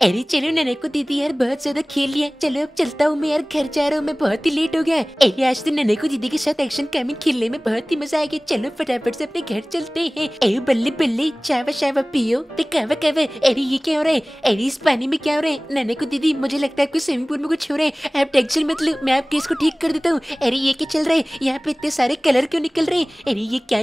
अरे चलो नने को दीदी यार बहुत ज़्यादा खेल लिया चलो अब चलता हूँ मैं यार घर जा रहा हूँ मैं बहुत ही लेट हो गया अरे आज तो नने को दीदी के साथ एक्शन कैमिंग खेलने में बहुत ही मज़ा आ गया चलो फटाफट से अपने घर चलते हैं। अरे बल्ले बल्ले चावा चावा पियो तो कावा कावा अरे ये क्या हो रहा है? अरे इस पानी में क्या हो रहा है? नने को दीदी मुझे लगता है आपको स्विमिंग पूल में कुछ हो रहा है। आप टेंशन मत लो मैं आपके इसको ठीक कर देता हूँ। अरे ये क्या चल रहा है? यहाँ पे इतने सारे कलर क्यों निकल रहे हैं? अरे ये क्या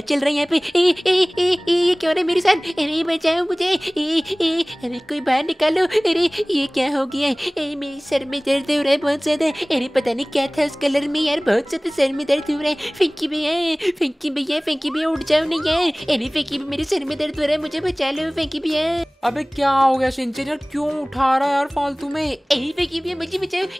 चल रहा है यहाँ पे? ये क्यों रहा है मेरे साथ? अरे बचाओ मुझे। ए, अरे कोई बाहर निकालो। अरे ये क्या हो गया ए, मेरे सर में दर्द हो रहा है बहुत ज़्यादा। अरे पता नहीं क्या था उस कलर में यार बहुत ज़्यादा सर में दर्द हो रहा है। फिंकी भैया फिंकी भैया फिंकी भैया उठ जाओ नहीं यार अरे फिंकी मेरे सर में दर्द हो रहा है मुझे बचा लो फेंकी भैया। अबे क्या हो गया सिंचन यार? क्यों उठा रहा है यार फालतू में? अरे फेंकी भैया मुझे बचाओ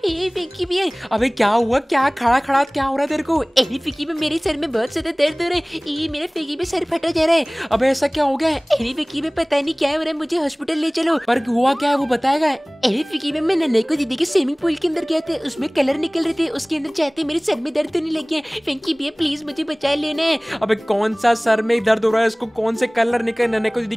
ए फेंकी भैया अबे क्या हुआ? क्या खड़ा खड़ा क्या हो रहा है तेरे को? अरे फेंकी भैया मेरे सर में बहुत ज़्यादा दर्द हो रहा है। ये मेरे फेंकी भैया सर फटा जा रहा है। अबे ऐसा क्या हो गया? है अरे फेंकी भैया पता नहीं क्या हो रहा है मुझे हॉस्पिटल ले चलो। पर हुआ क्या है वो बताएगा? अरे फिकी में मैं नन्हे को दीदी के स्विमिंग पूल के अंदर गया था उसमें कलर निकल रहे थे उसके अंदर चाहते मेरे सर में दर्द नहीं लग गया। फेंकी भैया प्लीज़ मुझे बचा लेना है। अबे कौन सा सर में दर्द हो रहा है? इसको कौन से कलर निकल नन्हे को दीदी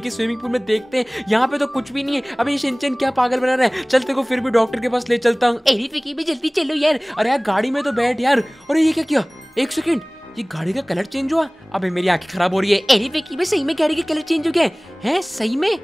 की स्विमिंग पूल में देखते हैं। यहाँ पे तो कुछ भी नहीं है। अभी सिंचन क्या पागल बना रहा है? चल तेरे को फिर भी डॉक्टर के पास ले चलता हूँ। अरे फिकी भी जल्दी चलो यार। अरे यार गाड़ी में तो बैठ यार। अरे ये क्या किया? एक सेकेंड। ये गाड़ी का कलर चेंज हुआ? अबे मेरी आँखें खराब हो रही है। अरे फिकी भी सही में गाड़ी का कलर चेंज हो गया हैं सही में?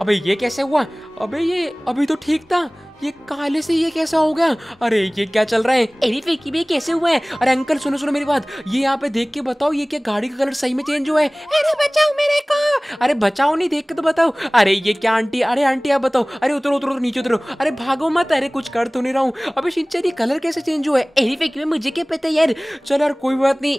अबे ये कैसे हुआ? अबे ये अभी तो ठीक था। ये काले से ये कैसा हो गया? अरे ये क्या चल रहा है? अरे फेंकी में कैसे हुआ है अरे अंकल सुनो सुनो मेरी बात। ये यहाँ पे देख के बताओ ये क्या गाड़ी का कलर सही में चेंज हुआ है? अरे बचाओ मेरे को। अरे बचाओ नहीं देख के तो बताओ। अरे ये क्या आंटी अरे आंटी आप बताओ। अरे उतरो उतरो नीचे उतरो। अरे भागो मत अरे कुछ कर तो नहीं रहा हूँ। अबे शिंचर ये कलर कैसे चेंज हुआ है? अरे फेंकी में मुझे क्या पता यार? चल यार कोई बात नहीं।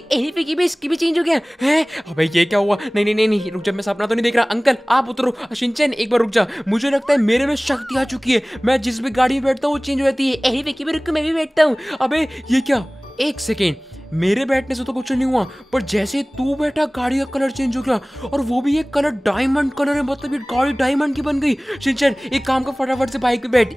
अरे फेंकी में इसकी भी चेंज हो गया। है? अबे ये क्या हुआ? नहीं नहीं नहीं नहीं रुक जा मैं सपना तो नहीं देख रहा। अंकल आप उतरो। शिंचन एक बार रुक जा। मुझे लगता है मेरे में शक्ति आ चुकी है। मैं जिस भी गाड़ी में बैठता हूँ चेंज हो जाती है। अरे विक्की में रुक मैं भी बैठता हूँ। अबे, ये क्या? एक सेकेंड। मेरे बैठने से तो कुछ नहीं हुआ, पर जैसे तू बैठा, गाड़ी का कलर चेंज हो गया, और वो भी एक कलर डायमंड कलर है मतलब ये गाड़ी डायमंड की बन गई। शिंचन एक काम का फटाफट से बाइक पे बैठ।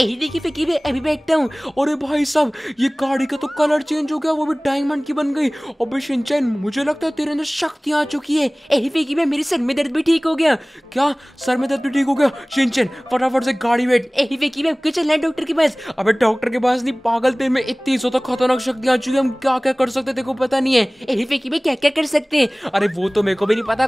यही देखिए फिकी में अभी बैठता हूँ। अरे भाई साहब, ये गाड़ी का तो कलर चेंज हो गया, वो भी डायमंड की बन गई। अबे शिंचन मुझे लगता है तेरे अंदर शक्ति आ चुकी है। यही फिकी में मेरे सर में दर्द भी ठीक हो गया। क्या? सर में दर्द भी ठीक हो गया? शिंचन फटाफट से गाड़ी बैठ। यही फिकी में आपको चलना है डॉक्टर के पास। अबे डॉक्टर के पास नहीं, पागल तेरे में इतनी ज़्यादा खतरनाक शक्ति आ चुकी है, हम क्या क्या कर सकते तेरे को पता नहीं है। अरे फेंकी में क्या क्या कर सकते हैं? अरे, वो तो मेरे को भी नहीं पता।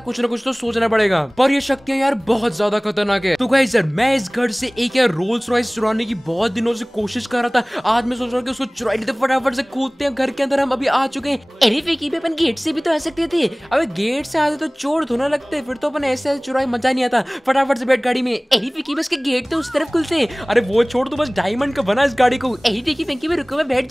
कुछ ना कुछ तो सोचना पड़ेगा। पर ये शक्तियाँ यार बहुत ज़्यादा खतरनाक है। तो गाइस यार मैं इस घर से एक यार रोल्स रॉयस चुराने की बहुत दिनों से कोशिश कर रहा था। आज मैं सोच रहा हूँ कि उसको चुरा लेते फटाफट से कूदते हैं। घर के अंदर हम अभी आ चुके हैं। अरे फेंकी में अपन गेट से भी तो आ सकते थे। अबे गेट से आते तो चोर धोना लगते। फिर तो अपन ऐसे ऐसे चुराई, मज़ा नहीं आता। फटाफट से बैठ गाड़ी में। अरे फेंकी में उसके गेट तो उस तरफ़ खुलते हैं। अरे, वो छोड़ तो बस डायमंड का बना इस गाड़ी को। अरे फेंकी में रुको, मैं बैठ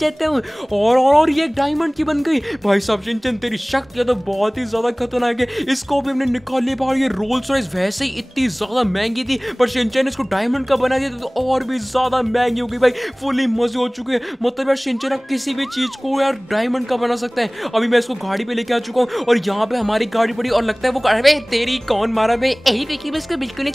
जाता हूँ। और और ये डायमंड की बन गई। भाई साहब सिंचन तेरी शक्ति तो बहुत ही ज़्यादा खतरनाक है। इसको भी हमने निकाल लिया बाहर ये रोल्स रॉयस वैसे ही इतनी ज़्यादा महँगी थी, पर शिनचैन ने इसको डायमंड का बना दिया तो और भी ज़्यादा महँगी हो गई। भाई फुली मज़े हो चुके हैं। मतलब यार, शिनचैन अब किसी भी चीज़ को यार डायमंड का बना सकता है। अभी मैं इसको गाड़ी पे लेके आ चुका हूँ, और यहाँ पे हमारी गाड़ी पड़ी, और लगता है वो अरे तेरी कौन मारा? भाई अरे फेंकी में इसको बिल्कुल नहीं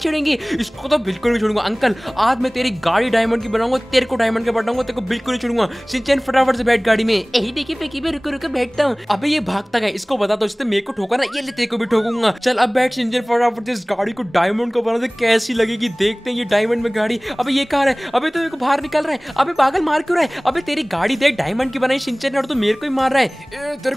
छोड़ेंगे। इसको तो बिल्कुल नहीं छोड़ूँगा। अंकल, आज मैं तेरी गाड़ी डायमंड की बनाऊँगा तेरे को डायमंड का बनाऊँगा, तेरे को बिल्कुल नहीं छोड़ूँगा। सिंचन फटाफट से बैठ गाड़ी में। अरे देखिए फेंकी, में रुको। रुको बैठता हूँ। अबे, ये भागता है इसको बता दो इसने मेरे को ठोका ना, ये तेरे को भी ठोकूँगा। चल, अब बैठ इंजन फटाफट इस गाड़ी को डायमंड को बना दे, कैसी लगेगी? देखते हैं ये डायमंड में गाड़ी। अबे, ये कार है। अबे तो मेरे को बाहर निकल रहा है। अबे, पागल मार क्यों रहा है? अबे, तेरी गाड़ी देख डायमंड की बनाई सिंचन और तो मेरे को ही मार रहा है। तेरे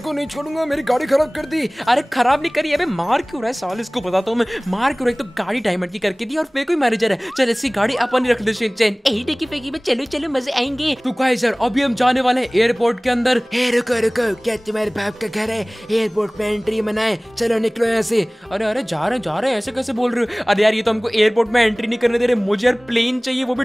को नहीं छोड़ूँगा, मेरी गाड़ी खराब कर दी। अरे, खराब नहीं करी, अबे, मार क्यों रहा है? साल, इसको बताता हूँ मैं। मार क्यों रहा है? तो गाड़ी डायमंड की करके दी, और मेरे को ही मैनेजर है। चल, ऐसी गाड़ी अपन रख दे सिंचन अरे देखिए फेंकी, में चलो चलो, मज़े आएँगे। तो कहे सर? अभी हम जाने वाले हैं एयरपोर्ट के अंदर। रुको रुको क्या तुम्हारे बाप का घर है? एयरपोर्ट में एंट्री मनाए। चलो निकलो यहाँ से। अरे अरे, जा रहे जा रहे ऐसे कैसे बोल रहे हो? अरे यार, ये तो हमको एयरपोर्ट में एंट्री नहीं करने दे रहे। मुझे यार प्लेन चाहिए, वो भी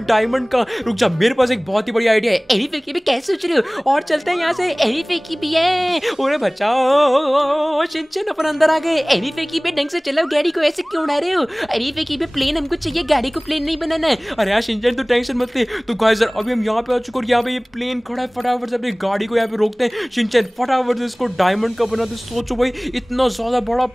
डायमंड का। रुक जा, मेरे पास एक बहुत ही बड़ी आइडिया है। अरे फेंकी में कैसे सोच रहे हो? और चलते हैं यहाँ से। अरे फेंकी भी है। अरे बचाओ शिनचन अपन अंदर आ गए। अरे फेंकी पे ढंग से चलाओ गाड़ी को ऐसे क्यों उड़ा रहे हो? अरे फेंकी पे प्लेन हमको चाहिए, गाड़ी को प्लेन नहीं बनाना है। अरे यार शिनचन तू टेंशन मत ले। तो गाइस सर अभी हम यहाँ पे आ चुके और यहाँ पे ये प्लेन खड़ा है फटाफट से अपनी गाड़ी को यहाँ पे रोकते हैं। शिनचन फटाफट से इसको डायमंड का बनाते सोचो भाई इतना ज़्यादा बड़ा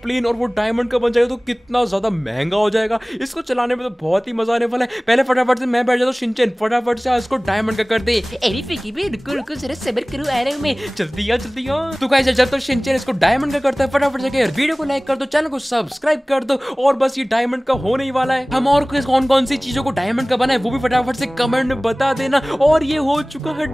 प्लेन और वो डायमंड का बन जाएगा तो कितना ज़्यादा महँगा हो जाएगा। इसको चलाने में तो बहुत ही मज़ा आने वाला है। पहले फटाफट से मैं बैठ जाता हूँ शिनचैन फटाफट से इसको डायमंड का कर दे। अरे फिकी भी रुको रुको जरा सबर करो आ रहा हूँ मैं। जल्दी आ जल्दी आ तो गाइस जब तो शिनचैन इसको डायमंड का करता है फटाफट से यार वीडियो को लाइक कर दो चैनल को सब्सक्राइब कर दो और बस ये डायमंड का होने ही वाला है। हम और कौन कौन सी चीज़ों को डायमंड का बना है वो भी फटाफट से कमेंट में बता देना। और ये हो चुका है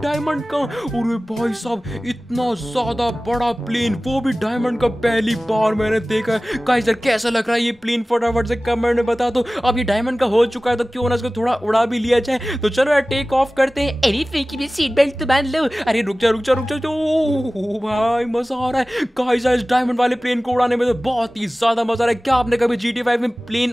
डायमंड का। अरे भाई साहब इतना ज़्यादा बड़ा प्लेन वो भी डायमंड का पहली बार मैंने देखा है। गाइस यार, कैसा लग रहा है ये प्लेन फटाफट से कमेंट में बता दो। अब ये डायमंड का हो चुका है तो क्यों ना इसको थोड़ा उड़ा भी लिया जाए? तो चलो यार टेक ऑफ़ करते हैं। अरे भी सीट बेल्ट तो बाँध लो। अरे, रुक जा रुक जा रुक जा ओ भाई, मज़ा आ रहा है। गाइस इस डायमंड वाले प्लेन को उड़ाने में तो बहुत ही ज़्यादा मज़ा आ रहा है। क्या आपने कभी जी में प्लेन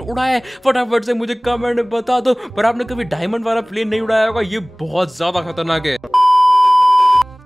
उड़ाया है? फटाफट से मुझे कमेंट में बता दो। पर आपने कभी डायमंड वाला प्लेन नहीं उड़ाया होगा? ये बहुत ज़्यादा खतरनाक है।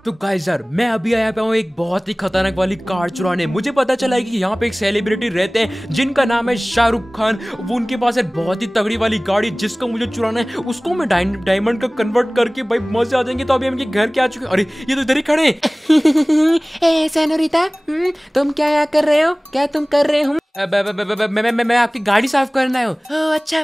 तो गाइस यार, मैं अभी आया पे हूँ एक बहुत ही खतरनाक वाली कार चुराने। मुझे पता चला है कि यहाँ पे एक सेलिब्रिटी रहते हैं, जिनका नाम है शाहरुख खान। वो उनके पास है बहुत ही तगड़ी वाली गाड़ी जिसको मुझे चुराना है, उसको मैं डायमंड का कन्वर्ट करके भाई मज़े आ जाएँगे तो अभी हम घर के आ चुके अरे, ये तो इधर ही खड़े ए तुम क्या यहाँ कर रहे हो? क्या तुम कर रहे हो? मैं आपकी गाड़ी साफ़ करना है। ओ अच्छा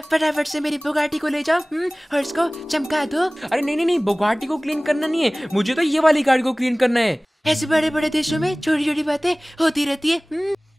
फटाफट से मेरी बुगाटी को ले जाओ। और इसको चमका दो। अरे नहीं नहीं नहीं बुगाटी को क्लीन करना नहीं है। मुझे तो ये वाली गाड़ी को क्लीन करना है। ऐसे बड़े बड़े देशों में छोटी छोटी बातें होती रहती है।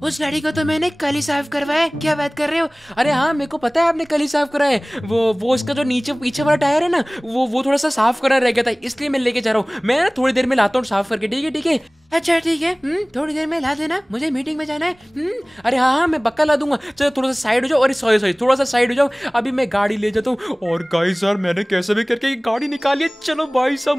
उस गाड़ी को तो मैंने कल ही साफ़ करवाया क्या बात कर रहे हो? अरे हाँ मेरे को पता है आपने कल ही साफ़ कराया वो वो इसका जो नीचे पीछे वाला टायर है ना वो वो थोड़ा सा साफ़ करा रह गया था इसलिए मैं लेके जा रहा हूँ। मैं ना थोड़ी देर में लाता हूँ साफ़ करके ठीक है ठीक है? अच्छा ठीक है। हम्म थोड़ी देर में ला देना मुझे मीटिंग में जाना है। हम्म। अरे हाँ हाँ मैं पक्का ला दूँगा। चलो थोड़ा सा साइड हो जाओ। अरे सॉरी सॉरी थोड़ा सा साइड हो जाओ। अभी मैं गाड़ी ले जाता हूँ। और गाई सर मैंने कैसे भी करके ये गाड़ी निकाली है। चलो भाई साहब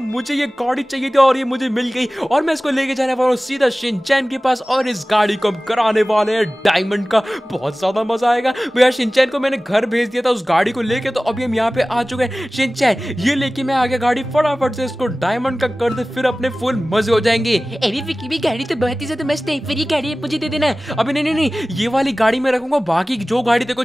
मुझे ये गाड़ी चाहिए थी और ये मुझे मिल गई। और मैं इसको लेके जाने वाला हूँ सीधा शिनचैन के पास और इस गाड़ी को हम कराने वाले हैं। डायमंड का बहुत ज़्यादा मज़ा आएगा। भैया शिनचैन को मैंने घर भेज दिया था उस गाड़ी को लेके तो अभी हम यहाँ पे आ चुके हैं। शिनचैन ये लेके मैं आगे गाड़ी फटाफट से इसको डायमंड का कर दे फिर अपने फुल मज़े हो जाएँगे। अरे विकी भी गाड़ी तो बहुत ही ज़्यादा मस्त है। फिर ये गाड़ी मुझे दे देना। अभी नहीं नहीं नहीं ये वाली गाड़ी में रखूँगा बाकी जो गाड़ी देखो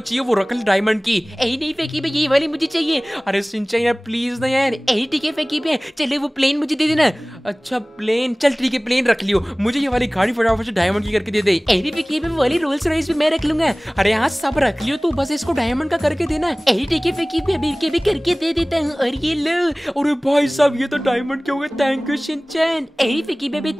चाहिए वो रख ले डायमंड की। ऐ नहीं फेंकी भाई ये वाली मुझे चाहिए। अरे सिंचाई यार प्लीज़ ना यार। ऐ ठीक है फेंकी पे चले वो प्लेन मुझे दे देना। अच्छा प्लेन चल ठीक है प्लेन रख लियो। मुझे ये वाली गाड़ी फटाफट से डायमंड की करके दे दे। ऐ फेंकी पे वाली रोल्स रॉयस भी मैं रख लूँगा। अरे यहाँ सब रख लियो, तू बस इसको डायमंड का करके देना। ऐ ठीक फेंकी अभी के भी करके दे देता हूँ, और ये लो। अरे भाई साहब, ये तो डायमंड के हो गए। थैंक यू शिनचैन ऐ फेंकी पे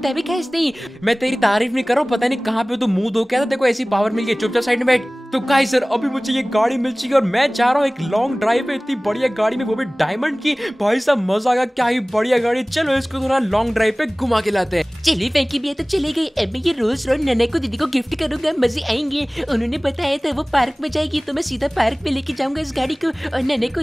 तभी खास नहीं। मैं तेरी तारीफ़ नहीं कर रहा हूँ, पता नहीं कहाँ पे तो मुँह धो क्या था देखो ऐसी पावर मिल गई, चुपचाप साइड में बैठ। तो गाई सर अभी मुझे ये गाड़ी मिल चुकी है, और मैं जा रहा हूँ एक लॉन्ग ड्राइव पे, इतनी बढ़िया गाड़ी में, वो भी डायमंड की। भाई साहब, मज़ा आ गया, क्या ही बढ़िया गाड़ी। चलो, इसको थोड़ा लॉन्ग ड्राइव पे घुमा के लाते हैं। चलिए फैंकी भी है तो चले गई अब मैं ये रोज रोज नन्हे को, दीदी को गिफ्ट करूँगा, मज़े आएँगे। उन्होंने बताया था, वो पार्क में जाएगी तो मैं सीधा पार्क में लेके जाऊँगा इस गाड़ी को, और नन्हे को,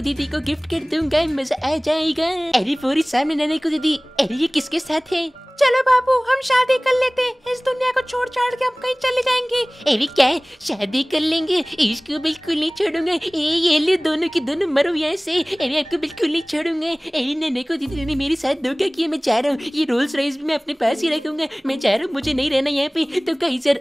दीदी को गिफ्ट कर दूँगा। मज़ा आ जाएगा। अरे पूरी सामने नन्हे को, दीदी। अरे, ये किसके साथ है? चलो बाबू, हम शादी कर लेते हैं। इस दुनिया को छोड़ छाड़ के हम कहीं चले जाएँगे। अरे क्या है? शादी कर लेंगे? इसको बिल्कुल नहीं छोड़ूँगा। ए, ये ले, दोनों की दोनों मरो यहाँ से। अरे आपको बिल्कुल नहीं छोड़ूँगा। अरे नन्हे को दीदी ने मेरे साथ धोखा किया, मैं चाह रहा हूँ। ये रोल्स राइस भी मैं अपने पास ही रखूँगा। मैं चाह रहा हूँ मुझे नहीं रहना यहाँ पे। तो कहीं सर,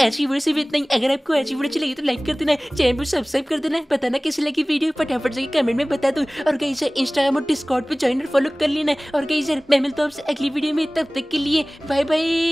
ऐसी वीडियो से भी इतना ही। अगर आपको ऐसी वीडियो अच्छी लगी तो लाइक कर देना। चैनल को सब्सक्राइब कर देना। बताना कैसी लगी वीडियो, फटाफट से कमेंट में बता दो। और कहीं सर इंस्टाग्राम और डिस्कॉर्ड पर ज्वाइन फॉलो कर लेना। और कहीं सर, मैं मिलता हूँ आपसे अगली वीडियो में। तब तक के लिए バイバイ